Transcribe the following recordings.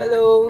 Hello!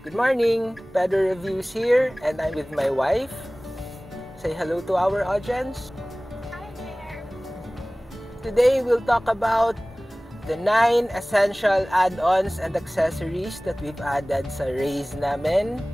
Good morning! Better Reviews here and I'm with my wife. Say hello to our audience. Hi there. Today we'll talk about the 9 essential add-ons and accessories that we've added sa Raise namin.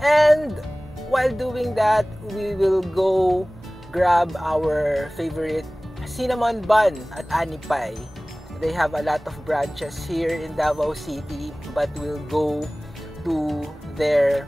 And while doing that, we will go grab our favorite cinnamon bun at Anipay. They have a lot of branches here in Davao City, but we'll go to their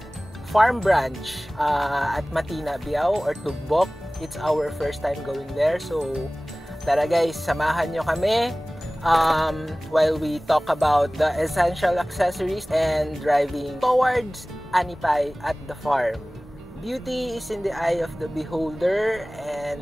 farm branch uh, at Matina, Biao or Tugbok. It's our first time going there. So, tara guys, samahan nyo kami um, while we talk about the essential accessories and driving towards Anipay at the farm. Beauty is in the eye of the beholder and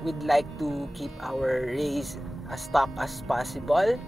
we'd like to keep our race as stock as possible.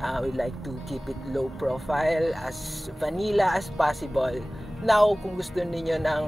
Uh, we'd like to keep it low profile, as vanilla as possible. Now, kung gusto niyo ng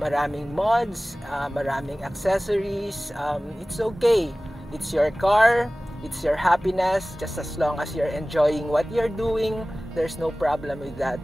maraming mods, uh, maraming accessories, um, it's okay. It's your car, it's your happiness, just as long as you're enjoying what you're doing, there's no problem with that.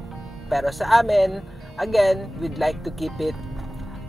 Pero sa amin, again, we'd like to keep it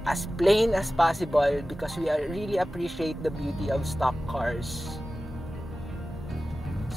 as plain as possible because we really appreciate the beauty of stock cars.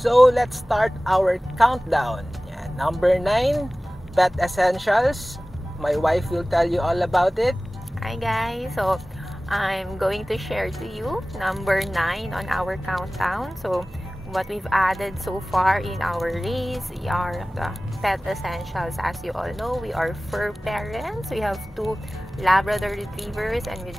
So let's start our countdown. Yan. Number 9, Pet Essentials. My wife will tell you all about it. Hi guys. So I'm going to share to you number 9 on our countdown. So what we've added so far in our race are the pet essentials. As you all know, we are fur parents. We have two Labrador retrievers and we'd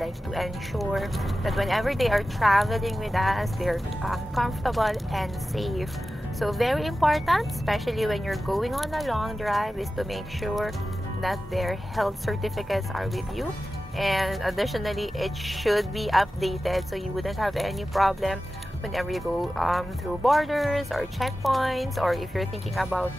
like to ensure that whenever they are traveling with us, they're um, comfortable and safe. So very important, especially when you're going on a long drive, is to make sure that their health certificates are with you. And additionally, it should be updated so you wouldn't have any problem whenever you go um, through borders or checkpoints or if you're thinking about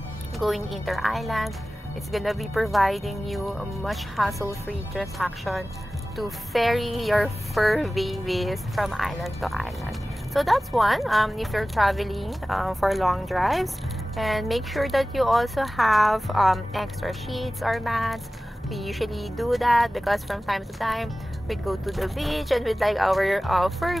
going inter-island it's gonna be providing you a much hassle-free transaction to ferry your fur babies from island to island. So that's one um, if you're traveling uh, for long drives. And make sure that you also have um, extra sheets or mats. We usually do that because from time to time we'd go to the beach and we'd like our uh, fur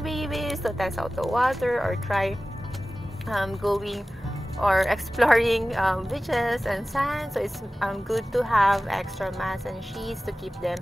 babies to test out the water or try um, going or exploring um, beaches and sand. So it's um, good to have extra mats and sheets to keep them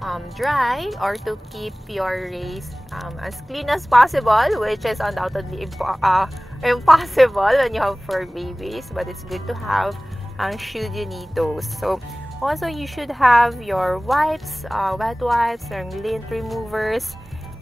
um, dry or to keep your race um, as clean as possible which is undoubtedly impo uh, impossible when you have fur babies but it's good to have uh, should you need those. So also, you should have your wipes, uh, wet wipes, and lint removers.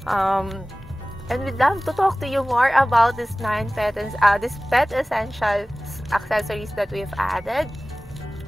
Um, and we'd love to talk to you more about this nine pet, uh, this pet essentials accessories that we've added.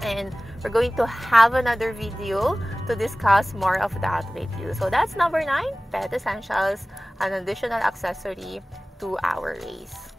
And we're going to have another video to discuss more of that with you. So that's number nine, pet essentials, an additional accessory to our race.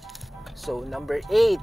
So number eight,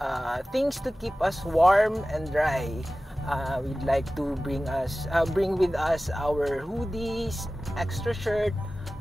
uh, things to keep us warm and dry. Uh, we'd like to bring us uh, bring with us our hoodies extra shirt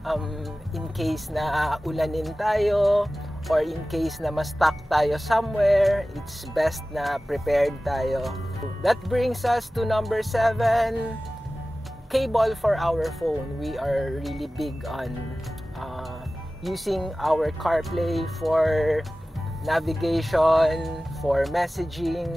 um, in case na ulanin tayo or in case na ma-stuck tayo somewhere it's best na prepared tayo. That brings us to number 7 cable for our phone. We are really big on uh, using our CarPlay for navigation, for messaging,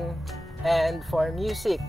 and for music.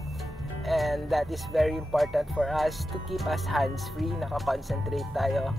And that is very important for us to keep us hands-free, nakakoncentrate tayo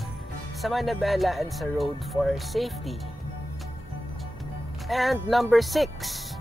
sa manabela and sa road for safety. And number six,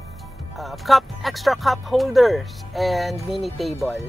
uh, cup extra cup holders and mini table.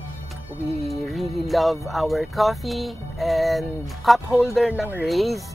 We really love our coffee and cup holder ng Raise.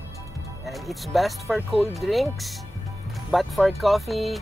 And it's best for cold drinks. But for coffee,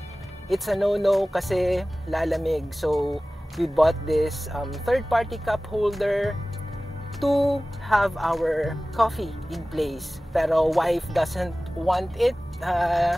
it's a no-no kasi lalamig. So, we bought this um, third-party cup holder to have our coffee in place. Pero wife doesn't want it. Uh,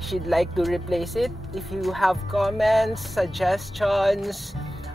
she'd like to replace it. If you have comments, suggestions,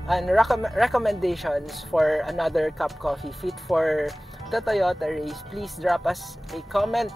and recomm- recommendations for another cup coffee fit for the Toyota race, please drop us a comment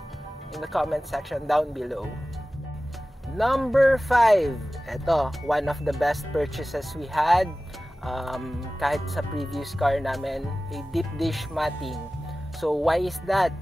in the comment section down below. Number 5, ito, one of the best purchases we had um, kahit sa previous car namin, a deep dish matting. So why is that?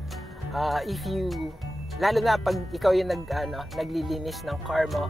Uh, if you lalo na pag ikaw yung nag ano, naglilinis ng car mo,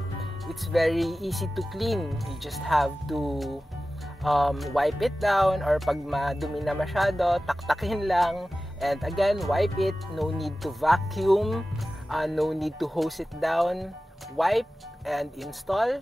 it's very easy to clean. You just have to um, wipe it down or pag madumi na masyado, taktakin lang. And again, wipe it. No need to vacuum. Uh, no need to hose it down. Wipe and install.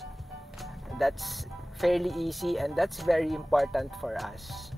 That's fairly easy and that's very important for us.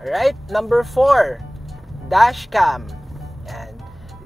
Alright, number four, dash cam. And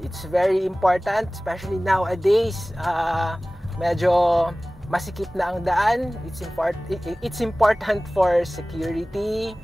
it's very important, especially nowadays, uh, medyo masikip na ang daan. It's, import, it's important for security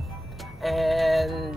and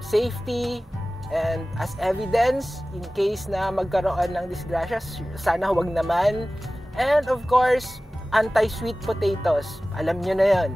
safety and as evidence in case na magkaroon ng disgrasya sana huwag naman and of course anti-sweet potatoes alam nyo na yon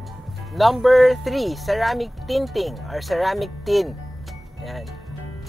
number 3 ceramic tinting or ceramic tint yan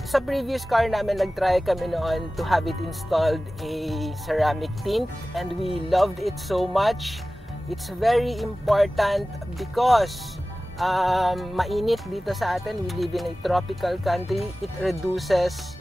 sa previous car namin nagtry kami noon to have it installed a ceramic tint and we loved it so much it's very important because um, mainit dito sa atin. We live in a tropical country. It reduces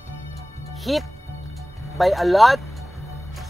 heat by a lot.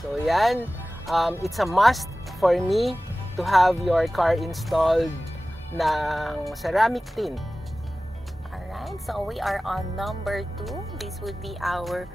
So yan, um, it's a must for me to have your car installed ng ceramic tint. Alright, so we are on number 2. This would be our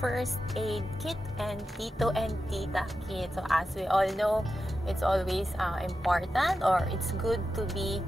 first aid kit and Tito and Tita kit. So as we all know, it's always uh, important or it's good to be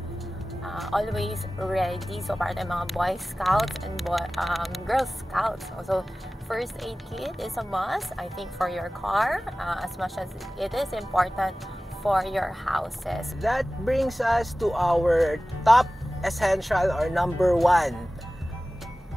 uh, always ready. So, para tayong mga Boy Scouts and boy, um, Girl Scouts. So, first aid kit is a must, I think, for your car uh, as much as it is important for your houses. That brings us to our top essential or number one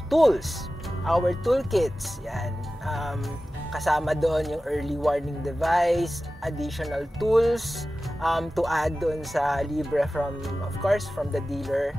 tools. Our toolkits. Yan. Um, kasama doon yung early warning device, additional tools, um, to add doon sa libre from, of course, from the dealer,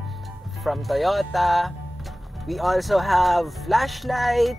from Toyota. We also have flashlight.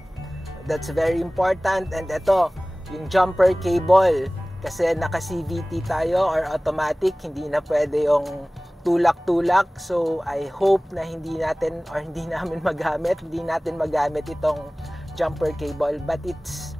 That's very important. And ito, yung jumper cable. Kasi naka-CVT tayo or automatic, hindi na pwede yung tulak-tulak. So, I hope na hindi natin or hindi namin magamit, hindi natin magamit itong jumper cable. But it's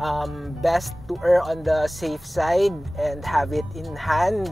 um, best to err on the safe side and have it in hand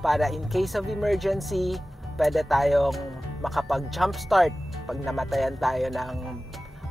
para in case of emergency, pwede tayong makapag jump start pag namatayan tayo ng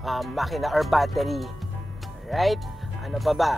um, makina or battery. Right? Ano pa ba?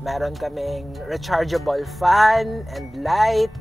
Meron kaming rechargeable fan and light.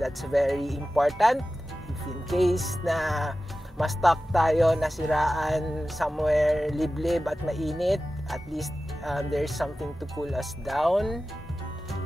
That's very important. If in case na ma-stuck tayo, nasiraan somewhere liblib at mainit, at least um, there's something to cool us down.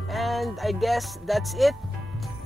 And I guess that's it.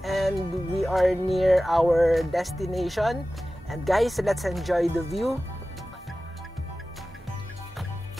And we are near our destination. And guys, let's enjoy the view.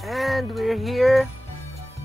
And we're here.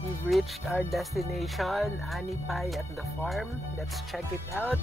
We've reached our destination, Anipay at the farm. Let's check it out.